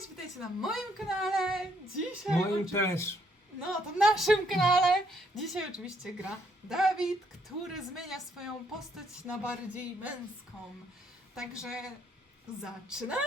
Cześć, witajcie na moim kanale. Dzisiaj. Moim oczy- też. No, to naszym kanale. Dzisiaj oczywiście gra Dawid, który zmienia swoją postać na bardziej męską. Także zaczynamy!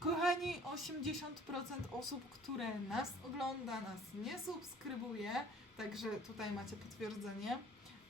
Kochani, 80% osób, które nas ogląda, nas nie subskrybuje, także tutaj macie potwierdzenie.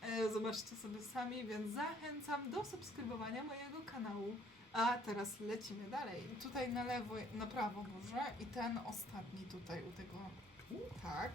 E, Zobaczcie sobie sami, więc zachęcam do subskrybowania mojego kanału. A teraz lecimy dalej. Tutaj na lewo, na prawo może i ten ostatni tutaj u tego. Tak.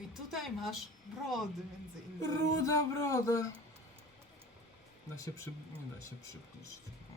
I tutaj masz brody między innymi. Ruda broda. Da się przy... Nie da się przybliżyć. O.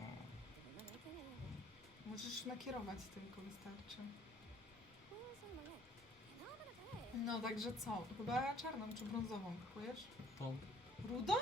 Możesz nakierować tylko wystarczy. No także co? Chyba czarną czy brązową kupujesz? Tą. Rudą?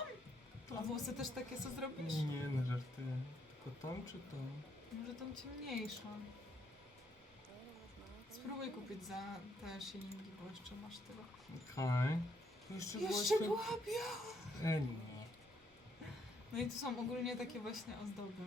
A włosy też takie co zrobisz? Nie, no żartuję. Tylko tą czy tą? Może tą ciemniejszą. Spróbuj kupić za te shilingi, bo jeszcze masz tyle. Okej. Jeszcze, Jeszcze była biała! E, nie. No i tu są ogólnie takie właśnie ozdoby.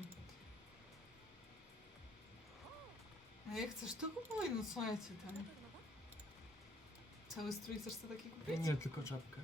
A jak chcesz, to kupuj, no co ja ci tam? Cały strój chcesz sobie taki kupić? Nie, tylko czapkę.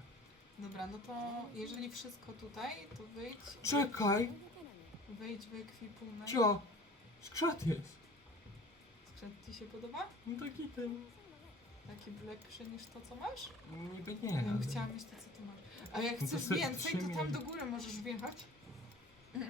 Dobra, no to jeżeli wszystko tutaj, to wyjdź. Czekaj! Wyjdź w ekwipunek. Cio! Skrzat jest. Skrzat ci się podoba? No taki ten. Taki lepszy niż to, co masz? Niby Nie wiem, ale- chciałam mieć to, co ty masz. A jak No to chcesz więcej, to tam do góry możesz wjechać.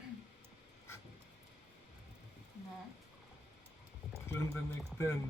No. Wyglądam jak ten.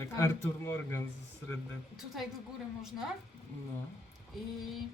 Jak Tam. Arthur Morgan z Red Dead. Tutaj do góry można. No. I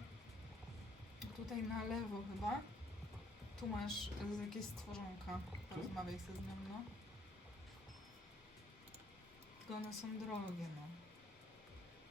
tutaj na lewo chyba. Tu masz z jakieś stworzonka. Porozmawiaj się z nią, no. Tylko one są drogie, no.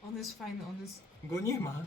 On jest fajny, on jest... Go nie ma.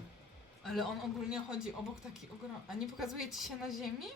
Ale on ogólnie chodzi obok taki ogrom... A nie pokazuje ci się na ziemi?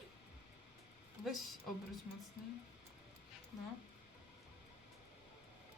Weź obróć mocniej. No.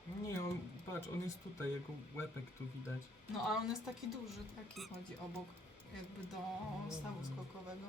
Nie, on, patrz, on jest tutaj, jego łepek tu widać. No, a on jest taki duży, taki chodzi obok jakby do stawu skokowego.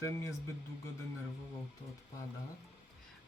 Ten mnie zbyt długo denerwował, to odpada.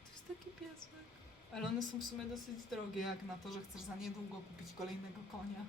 To jest taki piesek. Ale one są w sumie dosyć drogie, jak na to, że chcesz za niedługo kupić kolejnego konia.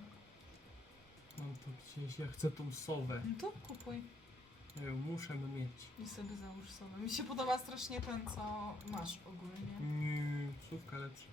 Mam to gdzieś, ja chcę tą sowę. No to kupuj Ja muszę mieć. i sobie załóż sobie. Mi się podoba strasznie ten, co masz ogólnie. Nie, słówka lepsza.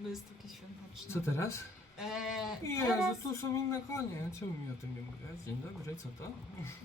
Bo jest taki świąteczny. Co teraz? Eee, Jezu, teraz, tu są inne konie. Czemu mi o tym nie mówiłaś? Dzień dobry, co to?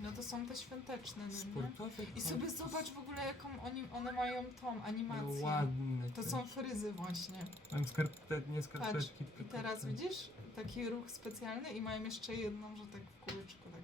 no to są te świąteczne, no nie? Sportowy I sobie zobacz w ogóle, jaką oni, one mają tą No, animację. ładny. To też. są fryzy właśnie. Mam skarpet, nie skarpetki. I tylko teraz ten. widzisz taki ruch specjalny i mają jeszcze jedną, że tak w kółeczku, tak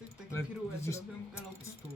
tyk, tyk, tyk, tyk, taki Ale piruet widzisz- robią w galopie. Stój,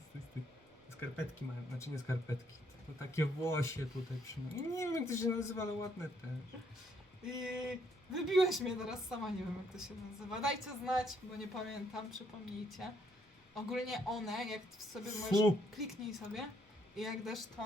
stój, stój. Skarpetki mają, znaczy nie skarpetki. To takie włosie tutaj przynajmniej. Nie wiem jak to się nazywa, ale ładne też. I wybiłeś mnie teraz, sama nie wiem jak to się nazywa. Dajcie znać, bo nie pamiętam, przypomnijcie. Ogólnie one, jak w sobie Fu. możesz, kliknij sobie i jak dasz to,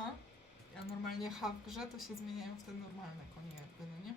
a normalnie H w grze, to się zmieniają w te normalne konie jakby, no nie?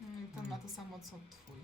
No i ten ma to samo co twój.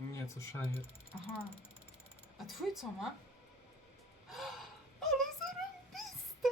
Nie, co Shire. Aha. A twój co ma? Ale zarąbiste!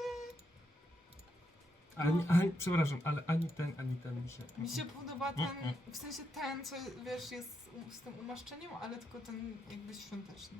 Ani, ani, przepraszam, ale ani ten, ani ten mi się... Mi się podoba ten, Mm-mm. w sensie ten, co wiesz, jest u- z tym umaszczeniem, ale tylko ten jakby świąteczny.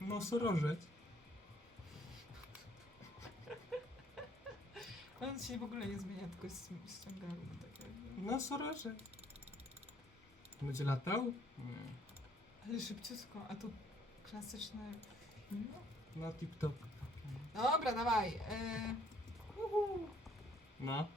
Nosorożec. On się w ogóle nie zmienia, tylko jest ściąga tak jakby. Nosorożec. Będzie latał? Nie. Ale szybciutko, a tu klasyczne... No. No tip-top. Dobra, dawaj. E, uhu. No.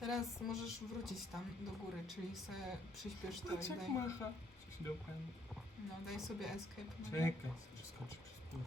Teraz możesz wrócić tam do góry, czyli sobie przyspiesz to i daj, macha. Coś dołkami. no, daj sobie escape. no nie? Czekaj, przeskoczy przez pół.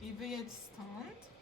I wyjedź stąd.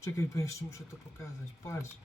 Czekaj, bo jeszcze muszę to pokazać. Patrz.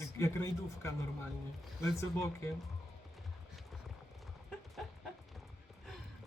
Jak, jak rajdówka normalnie. Lecę bokiem.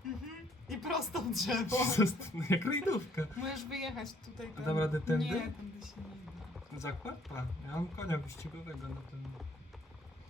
Mhm. I prosto w drzewo. Zostanę jak rajdówka. Możesz wyjechać tutaj. A Tam. dam radę tędy? Nie, tędy się nie da. Zakład? Ja mam konia wyścigowego na tym.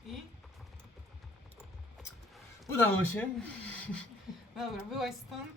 I? Udało się. Dobra, byłaś stąd.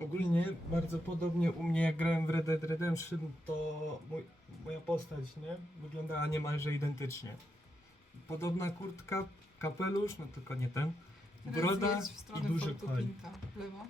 Ogólnie bardzo podobnie u mnie jak grałem w Red Dead Redemption, to mój, moja postać, nie? Wyglądała niemalże identycznie. Podobna kurtka, kapelusz, no tylko nie ten. Teraz Broda jedź w i stronę duży Fortu koń. W lewo.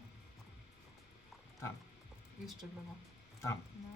Tam, Jeszcze w lewo. tam. No.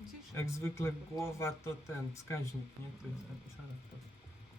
Widzisz? Jak zwykle głowa to ten wskaźnik, nie? To jest napisane to.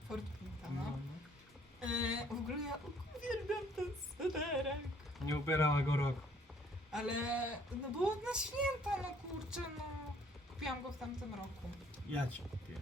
Fort Pinta, No, no. no. E, w ogóle ja uwielbiam ten sweterek. Nie ubierała go rok. Ale no było na święta, no kurczę, no. Kupiłam go w tamtym roku. Ja ci kupię.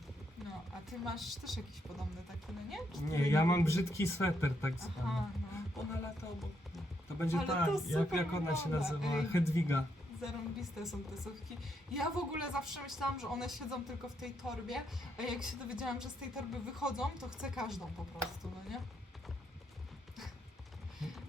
No, a ty masz też jakiś podobny taki, no nie? Czy ty Nie, ja mam brzydki sweter tak zwany. Aha, no. Ona lata obok mnie. To będzie Ale ta, to jak, super jak ona się wygląda, nazywała? ej. Hedwiga. Zarąbiste są te sówki. Ja w ogóle zawsze myślałam, że one siedzą tylko w tej torbie, a jak się dowiedziałam, że z tej torby wychodzą, to chcę każdą po prostu, no nie?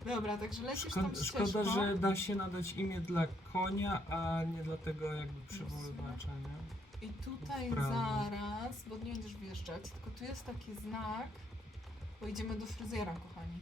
Dobra, także lecisz tą Szkoda, ścieżką. szkoda, że da się nadać imię dla konia, a nie dla tego jakby przywoływacza, nie? I tutaj Prawo. zaraz, bo nie będziesz wjeżdżać, tylko tu jest taki znak, bo idziemy do fryzjera, kochani.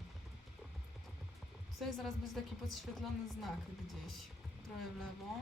Tutaj zaraz będzie taki podświetlony znak gdzieś. Trochę w lewo.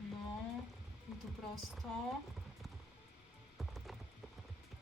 No. I tu prosto.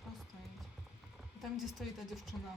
Prosto idź. Tam, gdzie stoi ta dziewczyna.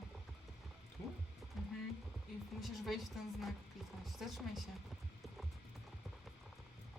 I musisz wejść w ten znak kliknąć. Zatrzymaj się.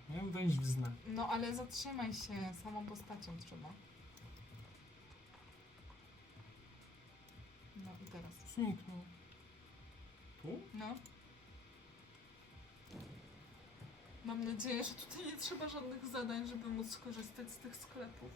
Miałem wejść w znak. No ale zatrzymaj się, samą postacią trzeba. No i teraz. Zniknął. Tu? No. Mam nadzieję, że tutaj nie trzeba żadnych zadań, żeby móc skorzystać z tych sklepów.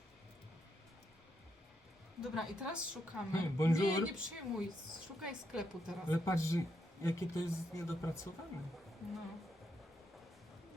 Dobra, i teraz szukamy. Bonjour. Nie, nie przyjmuj. Szukaj sklepu teraz. Ale patrz, że jakie to jest niedopracowane. No.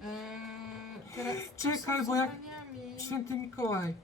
Eee, teraz Czekaj, bo jak- zadaniami. Święty Mikołaj.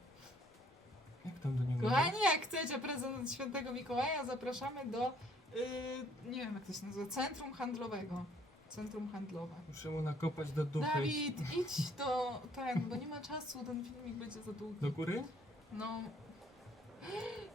Jak tam do niego Kochani, jak chcecie prezent od świętego Mikołaja, zapraszamy do, yy, nie wiem jak to się nazywa, centrum handlowego. Centrum handlowe. Muszę mu nakopać do dupy. Dawid, idź do ten, bo nie ma czasu, ten filmik będzie za długi. Do góry? No.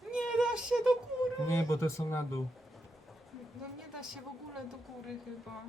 Nie da się do góry. Nie, bo te są na dół. Da się w ogóle do góry chyba.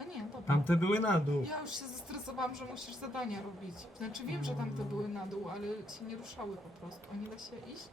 A nie, dobra. Tamte były na dół. Ja już się zestresowałam, że musisz zadania robić. Znaczy wiem, że tamte były na dół, ale się nie ruszały po prostu. A nie da się iść?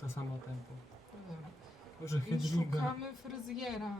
To samo tempo. No dobra. Boże, I Hedwiga. szukamy fryzjera.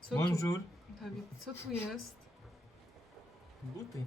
Co tu, Bonjour. Dawid, co tu jest? Buty.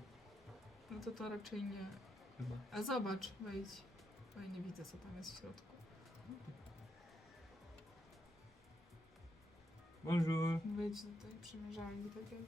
No to to raczej nie. Chyba. A zobacz, wejdź. Bo ja nie widzę, co tam jest w środku. Bonjour. Do tej przymierzalni takiego.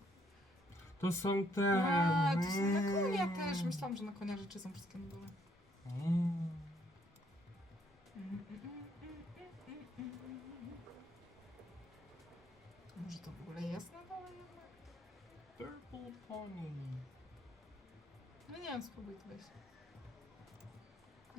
To są te... A, to są na konia też. Myślałam, że na konia rzeczy są wszystkie na dole. Mm. Może to w ogóle jest na dole? Purple pony. No nie wiem, spróbuj to wejść.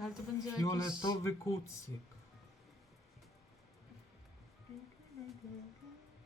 Ale to będzie jakiś... Fioletowy kucyk.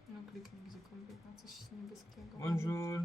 No kliknij gdziekolwiek na coś niebieskiego. Bonjour.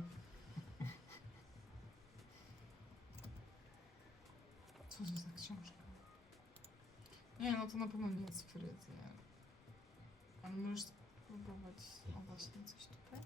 Co to za książka? Nie, no to na pewno nie jest fryzjer. Ale możesz spróbować, o właśnie, coś tutaj.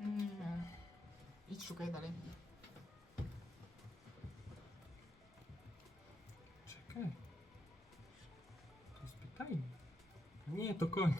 Nie. Idź szukaj dalej. Czekaj. To jest pytanie. Nie, to koń.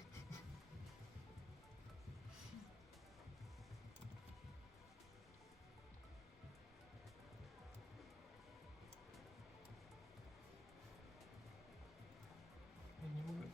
Ja nie mogę.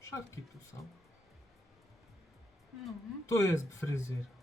Szafki tu są. No. Tu jest fryzjer.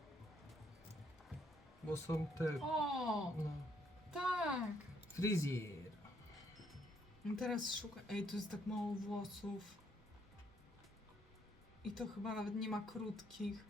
Bo są te. O, No. tak. Fryzjer. No teraz szukaj. Ej, tu jest tak mało włosów. I to chyba nawet nie ma krótkich.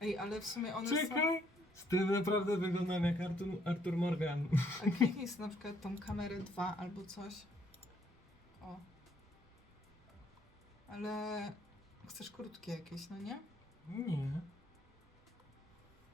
Ej, ale w sumie one są... Czekaj! Z tym naprawdę wyglądam jak Artur, Artur Morgan. A kliknij sobie na przykład tą kamerę 2 albo coś. O. Ale chcesz krótkie jakieś, no nie? Nie,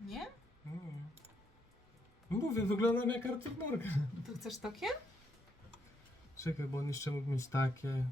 Nie? nie. Mówię, wyglądam jak Arthur Morgan. To chcesz takie? Czekaj, bo on jeszcze mógł mieć takie.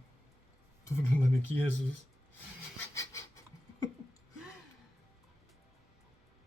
Tu wyglądam jak Jezus.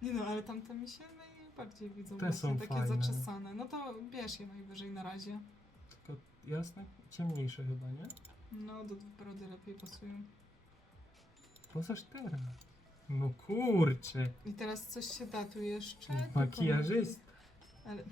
Nie no, ale tamte mi się najbardziej widzą. Te właśnie są takie fajne. zaczesane. No to bierz je najwyżej na razie. Tylko jasne, ciemniejsze chyba, nie? No, do brody lepiej pasują. Pozaż teraz. No kurczę. I teraz coś się da tu jeszcze? Makijażyst. Ale...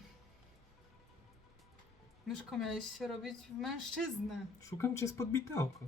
Myszko, miałeś się robić w mężczyznę. Szukam cię z podbite oko.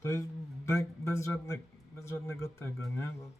To jest be, bez, żadne, bez żadnego tego, nie? Bo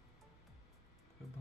chyba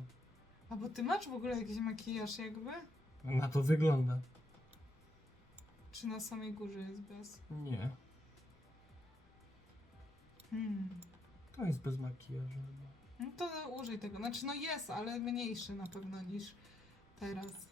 A bo ty masz w ogóle jakiś makijaż jakby? na to wygląda. Czy na samej górze jest bez? Nie. Hmm. To jest bez makijażu chyba. No to użyj tego. Znaczy no jest, ale mniejszy na pewno niż teraz.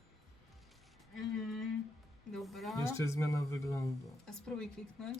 Mm, dobra. Jeszcze zmiana wyglądu. A spróbuj kliknąć.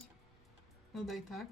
No daj tak.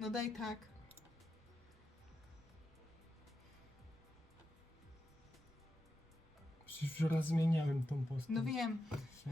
No daj tak. Przecież już raz zmieniałem tą postać. No wiem.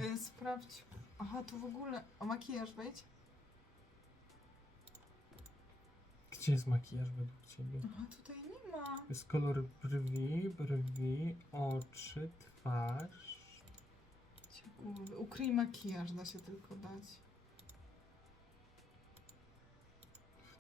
Y, sprawdź. Aha, tu w ogóle. O makijaż wejdź. Gdzie jest makijaż według ciebie? Aha, tutaj nie ma. Jest kolor brwi, brwi, oczy, twarz. Ukryj makijaż, da się tylko dać.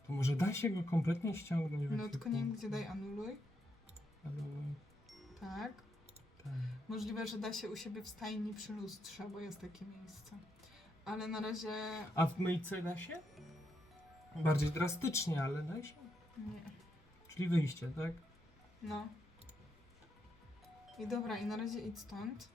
To może da się go kompletnie ściągnąć? No tylko nie wiem gdzie daj anuluj. No, Tak. tak. Możliwe, że da się u siebie w stajni przy lustrze, bo jest takie miejsce. Ale na razie A w myjce da się? Bardziej drastycznie, ale da się. nie. Czyli wyjście, tak? No. I dobra, i na razie idź stąd.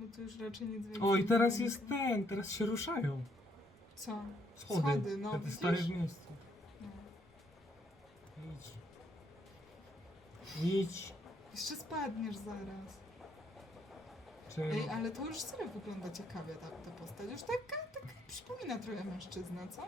Bo tu już raczej nic więcej O, i nie teraz będzie. jest ten, teraz się ruszają. Co? Schody. Schody, no, widzisz? staję w miejscu. No. Idź. Idź. Jeszcze spadniesz zaraz. Czy... Ej, ale to już serio wygląda ciekawie ta, ta postać. Już taka, taka przypomina trochę mężczyznę, co?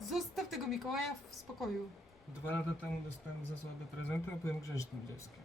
Zostaw tego Mikołaja w spokoju. Dwa lata temu dostałem za słabe prezenty, a byłem grzecznym dzieckiem.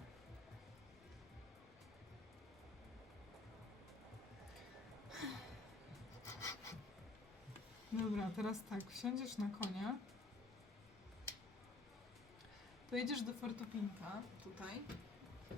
Dobra, teraz tak, wsiądziesz na konia. Pojedziesz do Fortopinka, tutaj.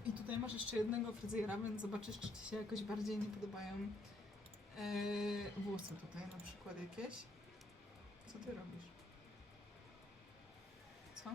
I tutaj masz jeszcze jednego fryzjera, więc zobaczysz, czy ci się jakoś bardziej nie podobają yy, włosy tutaj na przykład jakieś. Co ty robisz? Co?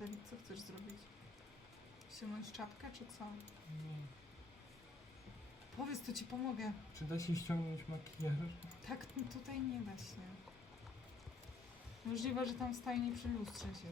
Dawid, co chcesz zrobić? Ściągnąć czapkę, czy co? Nie. Powiedz, to ci pomogę. Czy da się ściągnąć makijaż? Tak t- tutaj nie da się. Możliwe, że tam w stajni przy lustrze się.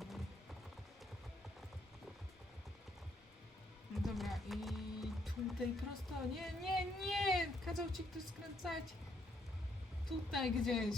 No dobra, i tutaj prosto. Nie, nie, nie! Kazał ci ktoś skręcać. Tutaj gdzieś.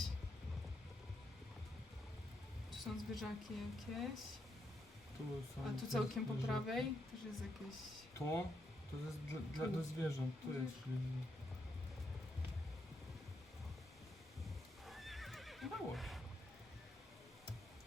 Tu są zwierzaki jakieś. Tu są A tu całkiem po prawej też jest jakieś. To? To jest dla, dla, do zwierząt. Tu jest. Udało się.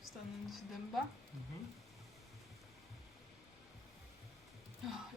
Stanąć dęba. Mhm.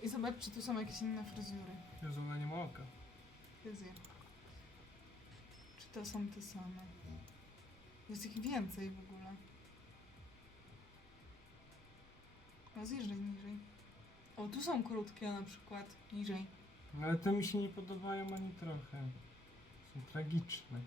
I zobacz, czy tu są jakieś inne fryzury. Jezu, ona nie ma oka. Fryzjer. Czy to są te same? Jest ich więcej w ogóle. A zjeżdżaj niżej. O, tu są krótkie na przykład. Niżej. Ale te mi się nie podobają ani trochę. Są tragiczne.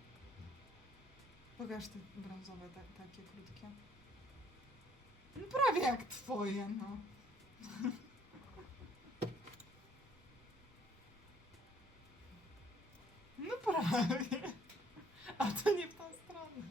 Pokaż te brązowe, ta, takie krótkie. No prawie jak twoje, no. No prawie. A to nie w tą stronę.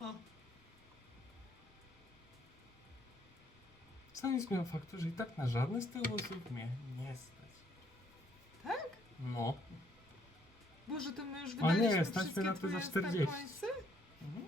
O, Co nie zmienia faktu, że i tak na żadne z tych włosów mnie nie stać. Tak? No. Boże, to my już O wydaliśmy nie, stać wszystkie mnie na to za twoje 40. starcoinsy? Mhm.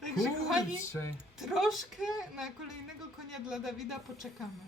Także kochani, Kurczę. troszkę na kolejnego konia dla Dawida poczekamy.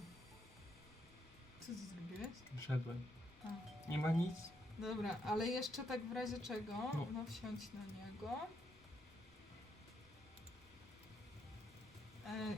Co ty zrobiłeś? Wszedłem. A. Nie ma nic? Dobra, ale jeszcze tak w razie czego, No. no wsiądź na niego.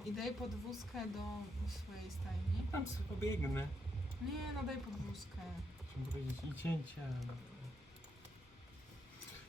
I daj podwózkę do swojej stajni. Tam sobie pobiegnę. Nie, no daj podwózkę. Chciałem powiedzieć i cięcia.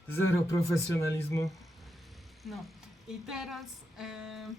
Zero profesjonalizmu. No i teraz. E,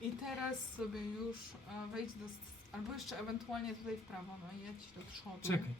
I teraz sobie już e, wejdź do. Albo jeszcze ewentualnie tutaj w prawo, no jedź do przodu. Czekaj.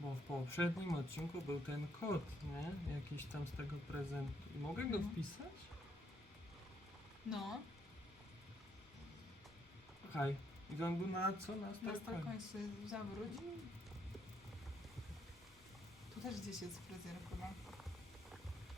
Bo w poprzednim odcinku był ten kod, nie? Jakiś tam z tego prezentu. Mogę go Mhm. wpisać? No, Haj. I on był na co? Na na końcu zawróć. Tu też gdzieś jest fryzjer chyba.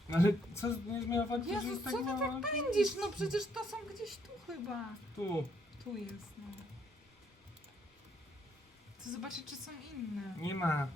No ale co nie zmienia faktu, że Jezus, jest co tak ty mało Pędzisz, no przecież to są gdzieś tu chyba. Tu. Tu jest, no. Chcę zobaczyć, czy są inne. Nie ma.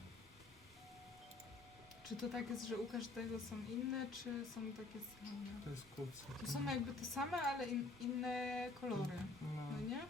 Czy to tak jest, że u każdego są inne, czy są takie same? To jest kucy. To są jakby te same, ale in, inne kolory, No. no nie?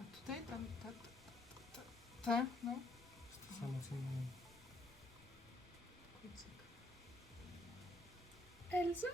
A tutaj, tam, ta, ta, ta, ta, no. Jest to samo co inne. Kucyk. Elza?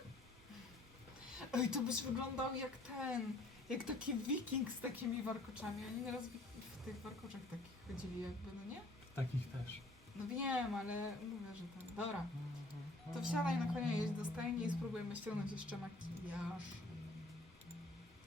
Oj, to byś wyglądał jak ten, jak taki wiking z takimi warkoczami. Oni nieraz w, w tych warkoczach takich chodzili jakby, no nie? Takich też. No wiem, ale mówię, że ten. Dobra, Mhm. to wsiadaj na konia, jedź do stajni i spróbujemy ściągnąć jeszcze makijaż.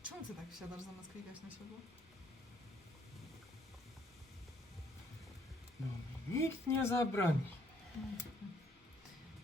Czemu ty tak wsiadasz zamiast klikać na siodło? No, nikt nie zabroni.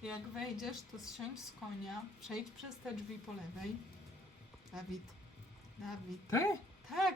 Jak wejdziesz, to zsiądź z konia, przejdź przez te drzwi po lewej. Dawid. Dawid. Te? Tak!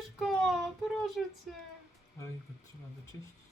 Myszko, proszę cię. Ale ich trzeba wyczyścić.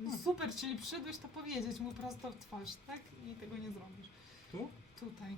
No super, czyli przyszedłeś to powiedzieć mu prosto w twarz, tak? I tego nie zrobisz. Tu? Tutaj.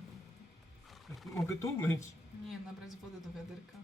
Mogę tu myć. Nie, nabrać wody do wiaderka.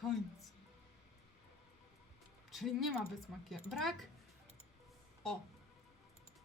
Końcu. Czyli nie ma bez makijażu. Brak! O!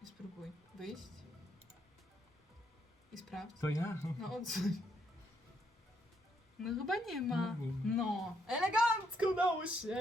I spróbuj wyjść. I sprawdź. To ja. No odsuń. No chyba nie ma. No, nie ma. No. Elegancko udało się!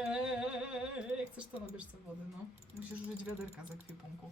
Jak chcesz to nabierz sobie wody, no. Musisz użyć wiaderka z ekwipunku.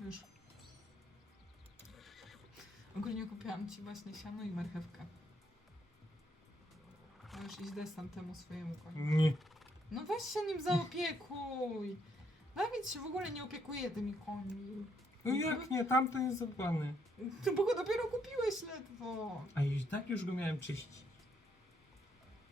Już. Ogólnie kupiłam ci właśnie siano i marchewkę. Możesz iść desant temu swojemu koniu. Nie. No weź się nim zaopiekuj! Dawid się w ogóle nie opiekuje tymi końmi. No jak nie, tamten jest zadbany. Ty bo go dopiero kupiłeś ledwo. A i tak już go miałem czyścić.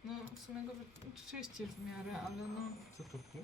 No w sumie go wy- czyścisz w miarę, ale no Co to tu?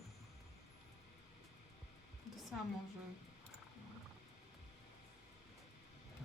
to samo, że...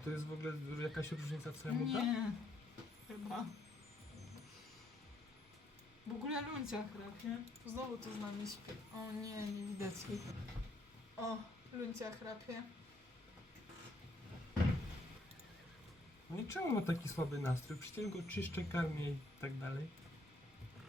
To jest w ogóle jakaś różnica w całym uda? Nie, chyba. W ogóle Luncia chrapie. Znowu tu z nami śpi. O nie, nie widać jej. O, Luncia chrapie. No i czemu ma taki słaby nastrój? Przecież go czyszczę, karmię i tak dalej.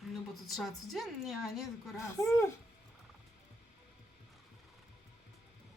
No bo to trzeba codziennie, a nie tylko raz.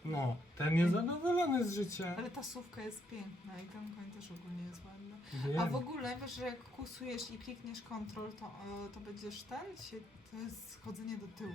No, ten jest zadowolony z życia. Ale ta sówka jest piękna i ten koń też ogólnie jest ładny. Wiem. A w ogóle wiesz, że jak kusujesz i klikniesz kontrol, to, e, to będziesz ten, się, to jest schodzenie do tyłu.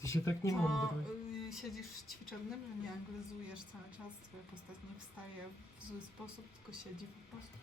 Ty się tak nie to mądruj. y, siedzisz w ćwiczebnym, że nie anglezujesz cały czas, twoja postać nie wstaje w zły sposób, tylko siedzi po prostu.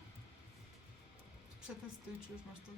Przetestuj, czy już masz to.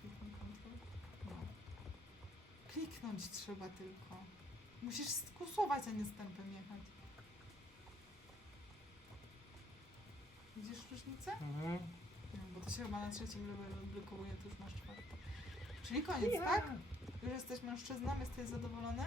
Kliknij kontrol. No. Kliknąć trzeba tylko. Musisz skusować, a nie stępem jechać. Widzisz różnicę? Mhm. No, bo to się chyba na trzecim levelu odblokowuje, to już masz czwarty. Czyli koniec, tak? Już jesteś mężczyzną, jesteś zadowolony?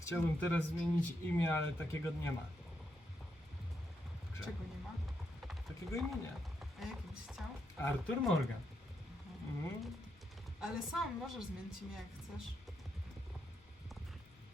Chciałbym teraz zmienić imię, ale takiego nie ma. Grze. Czego nie ma? Takiego imienia. A jaki byś chciał? Artur Morgan. Mhm. Ale sam możesz zmienić imię jak chcesz.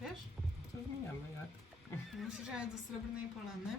Wiesz? To zmieniamy jak? Musisz jechać do Srebrnej Polany.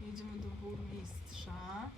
Jedziemy do burmistrza.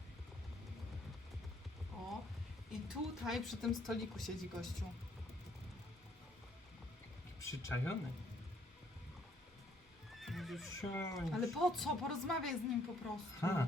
O, i tutaj przy tym stoliku siedzi gościu. Przyczajony. Siąść. Ale po co? Porozmawiaj z nim po prostu. Ha.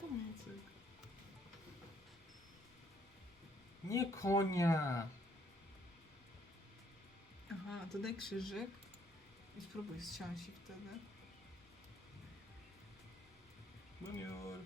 Chomicek. Nie konia. Aha, to daj krzyżyk i spróbuj zsiąść i wtedy. Bonior.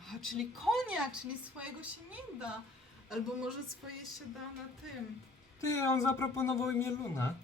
Aha, czyli konia, czyli swojego się nie da. Albo może swoje się da na tym. Ty, on zaproponował imię Luna.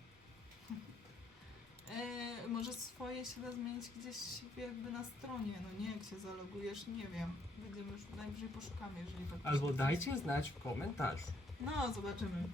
E, może swoje się da zmienić gdzieś jakby na stronie, no nie, jak się zalogujesz, nie wiem. Będziemy już najwyżej poszukamy, jeżeli faktycznie. Albo dajcie znać w komentarzu. No, zobaczymy.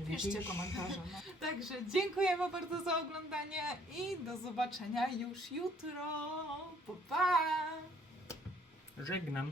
Nie, Piszcie 80. komentarze. No. Także dziękujemy bardzo za oglądanie i do zobaczenia już jutro. Pa, pa! Żegnam.